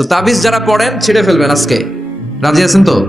তো তাবিজ যারা পড়েন, ছিঁড়ে ফেলবেন আজকে। রাজি আছেন তো?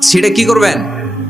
ছিঁড়ে কি করবেন?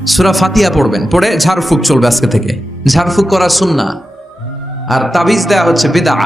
সুরা ফাতিয়া পড়বেন। পড়ে ঝাড়ফুঁক চলবে আজকে থেকে। ঝাড়ফুঁক করা সুন্না আর তাবিজ দেয়া হচ্ছে বিদা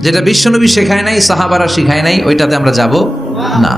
যেটা বিশ্বনবী শেখায় নাই, সাহাবারা শিখায় নাই, ওইটাতে আমরা যাব না।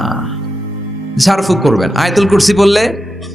ঝাড়ফুঁক করবেন। আয়তুল কুরসি বললে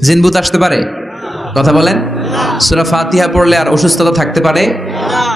জিনবুত আসতে পারে? কথা বলেন? সুরা ফাতিহা পড়লে আর অসুস্থতা থাকতে পারে?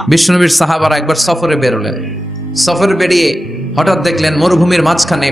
বিশ্বনবীর সাহাবারা একবার সফরে বেরোলেন। সফরে বেরিয়ে হঠাৎ দেখলেন মরুভূমির মাঝখানে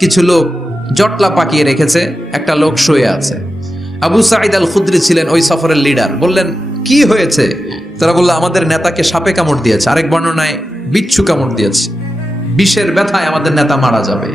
কিছু লোক জটলা পাকিয়ে রেখেছে, একটা লোক শুয়ে আছে। আবু সাইদ আল খুদ্রি ছিলেন ওই সফরের লিডার। বললেন, কি হয়েছে? তারা বলল, আমাদের নেতাকে সাপে কামড় দিয়েছে, আরেক বর্ণনায় বিচ্ছু কামড় দিয়েছে। বিষের ব্যথায় আমাদের নেতা মারা যাবে।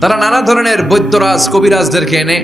তারা নানা ধরনের বৈদ্যরাজ, কবিরাজদেরকে এনে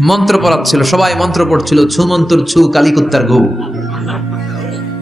মন্ত্র পড়াচ্ছিল। সবাই মন্ত্র পড়ছিল, ছু মন্ত্র, ছু কালিকুত্তার গৌ।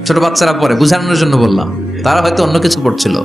ছোট বাচ্চারা পরে বুঝানোর জন্য বললাম। তারা হয়তো অন্য কিছু পড়ছিল।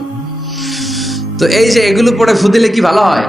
তো এই যে এগুলো পড়ে ফুদিলে কি ভালো হয়?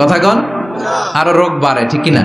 কথা কন। আরও রোগ বাড়ে ঠিক না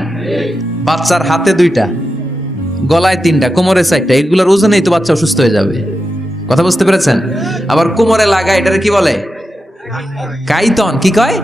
বাচ্চার হাতে দুইটা গলায় তিনটা কোমরে চারটা এগুলোর ওজনেই তো বাচ্চা অসুস্থ হয়ে যাবে। কথা বুঝতে পেরেছেন? আবার কোমরে লাগা এটারে কি বলে? কাইতন কি কয়?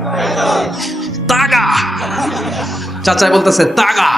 তাগা। চাচাই বলতেছে তাগা।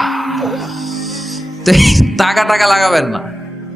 তাগা টাকা লাগাবেন না।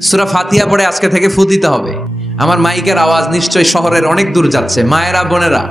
সুরা ফাতিহা পড়ে আজকে থেকে ফু দিতে হবে। আমার মাইকের আওয়াজ নিশ্চয়ই শহরের অনেক দূর যাচ্ছে। মায়েরা, বোনেরা,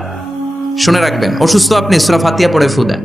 শুনে রাখবেন, অসুস্থ আপনি সুরা ফাতিহা পড়ে ফু দেন।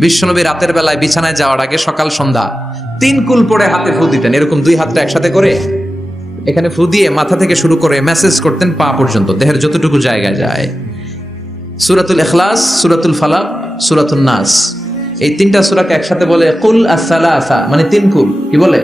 বিশ্বনবী রাতের বেলায় বিছানায় যাওয়ার আগে সকাল সন্ধ্যা তিন কুল পড়ে হাতে ফু দিতেন। এরকম দুই হাতটা একসাথে করে এখানে ফু দিয়ে মাথা থেকে শুরু করে মেসেজ করতেন পা পর্যন্ত, দেহের যতটুকু জায়গায় যায়। সুরাতুল এখলাস সুরাতুল ফালাক সুরাতুল নাস। এই তিনটা সুরাকে একসাথে বলে কুল আসালা আসা মানে তিন কুল। কি বলে?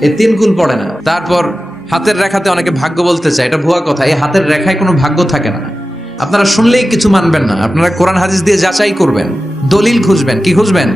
এই তিন কুল পড়ে না। তারপর হাতের রেখাতে অনেকে ভাগ্য বলতে চায়, এটা ভুয়া কথা, এই হাতের রেখায় কোনো ভাগ্য থাকে না। আপনারা শুনলেই কিছু মানবেন না, আপনারা কোরআন হাদিস দিয়ে যাচাই করবেন, দলিল খুঁজবেন, কি খুঁজবেন?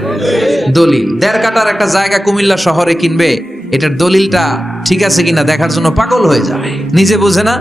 দলিল। দেড় কাটার একটা জায়গা কুমিল্লা শহরে কিনবে, এটার দলিলটা ঠিক আছে কিনা দেখার জন্য পাগল হয়ে যাবে। নিজে বুঝে না,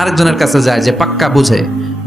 আরেকজনের কাছে যায় যে পাক্কা বুঝে,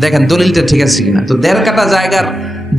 দেখেন দলিলটা ঠিক আছে কিনা। তো দেড় কাটা জায়গার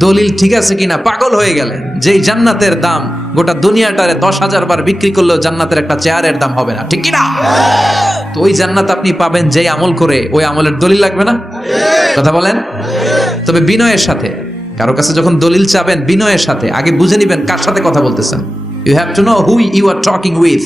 দলিল ঠিক আছে কিনা? পাগল হয়ে গেলে। যেই জান্নাতের দাম গোটা দুনিয়াটারে দশ হাজার বার বিক্রি করলেও জান্নাতের একটা চেয়ারের দাম হবে না। ঠিক কিনা? তো ওই জান্নাত আপনি পাবেন যেই আমল করে, ওই আমলের দলিল লাগবে না? কথা বলেন? তবে বিনয়ের সাথে, কারও কাছে যখন দলিল চাবেন বিনয়ের সাথে, আগে বুঝে নিবেন কার সাথে কথা বলতেছেন। You have to know who you are talking with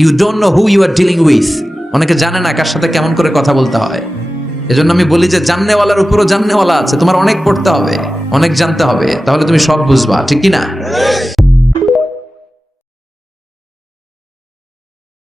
you don't know who you are dealing with অনেকে জানে না কার সাথে কেমন করে কথা বলতে হয়। এজন্য আমি বলি যে জাননেওয়ালার উপরও জাননেওয়ালা আছে। তোমার অনেক পড়তে হবে, অনেক জানতে হবে। তাহলে তুমি সব বুঝবা, ঠিক কি না